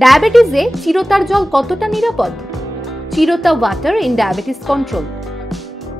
ডায়াবেটিসে চিরতার জল কতটা নিরাপদ? Chirata water in diabetes control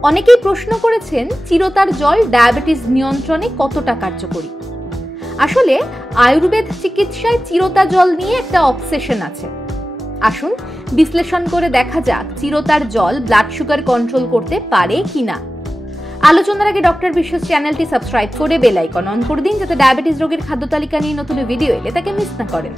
অনেকেই প্রশ্ন করেছেন চিরতার জল ডায়াবেটিস নিয়ন্ত্রণে কতটা কার্যকরী। আসলে আয়ুর্বেদ চিকিৎসায় চিরতা জল নিয়ে একটা অবসেশন আছে। আসুন বিশ্লেষণ করে দেখা যাক চিরতার জল ব্লাড সুগার কন্ট্রোল করতে পারে কিনা। আলোচনার আগে ডক্টর বিশ্বাস চ্যানেলটি সাবস্ক্রাইব করে বেল আইকন অন করে দিন, যাতে ডায়াবেটিস রোগের খাদ্য তালিকা নিয়ে নতুন ভিডিও এলে তাকে মিস না করেন।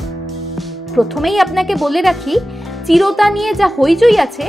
প্রথমেই আপনাকে বলে রাখি, চিরতা নিয়ে যা হইচই আছে,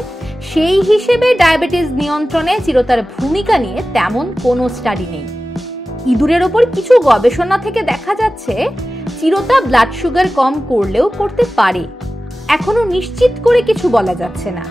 সেই হিসেবে ডায়াবেটিস নিয়ন্ত্রণে চিরতার ভূমিকা নিয়ে তেমন কোনো স্টাডি নেই। ইঁদুরের ওপর কিছু গবেষণা থেকে দেখা যাচ্ছে, চিরতা ব্লাড সুগার কম করলেও করতে পারে। এখনও নিশ্চিত করে কিছু বলা যাচ্ছে না।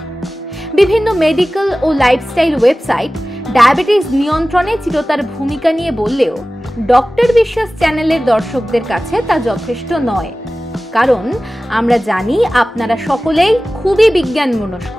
বিভিন্ন মেডিকেল ও লাইফস্টাইল ওয়েবসাইট ডায়াবেটিস নিয়ন্ত্রণে চিরতার ভূমিকা নিয়ে বললেও, ডক্টর বিশ্বাস চ্যানেলের দর্শকদের কাছে তা যথেষ্ট নয়। কারণ আমরা জানি আপনারা সকলেই খুবই বিজ্ঞান মনস্ক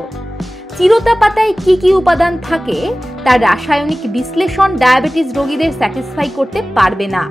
চিরতা পাতায় কি কি উপাদান থাকে, তার রাসায়নিক বিশ্লেষণ ডায়াবেটিস রোগীদের স্যাটিসফাই করতে পারবে না।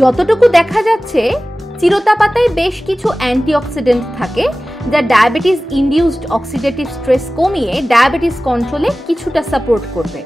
যতটুকু দেখা যাচ্ছে চিরতা পাতায় বেশ কিছু অ্যান্টিঅক্সিডেন্ট থাকে, যা ডায়াবেটিস ইন্ডিউসড অক্সিডেটিভ স্ট্রেস কমিয়ে ডায়াবেটিস কন্ট্রোলে কিছুটা সাপোর্ট করবে।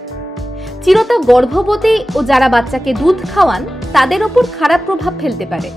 চিরতা গর্ভবতী ও যারা বাচ্চাকে দুধ খাওয়ান, তাদের ওপর খারাপ প্রভাব ফেলতে পারে।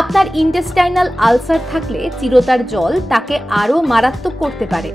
আপনার ইন্টেস্টাইনাল আলসার থাকলে চিরতার জল তাকে আরও মারাত্মক করতে পারে।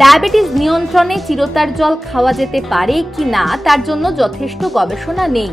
ডায়াবেটিস নিয়ন্ত্রণে চিরতার জল খাওয়া যেতে পারে কি না তার জন্য যথেষ্ট গবেষণা নেই।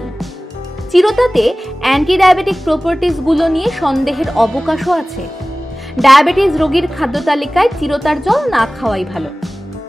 চিরতাতে অ্যান্টি ডায়াবেটিক প্রপার্টিসগুলো নিয়ে সন্দেহের অবকাশও আছে। ডায়াবেটিস রোগীর খাদ্য তালিকায় চিরতার জল না খাওয়াই ভালো।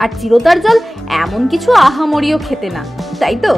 আর চিরতার জল এমন কিছু আহামরিও খেতে না, তাই তো?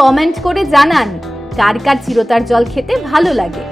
কমেন্ট করে জানান, কার কার চিরতার জল খেতে ভালো লাগে?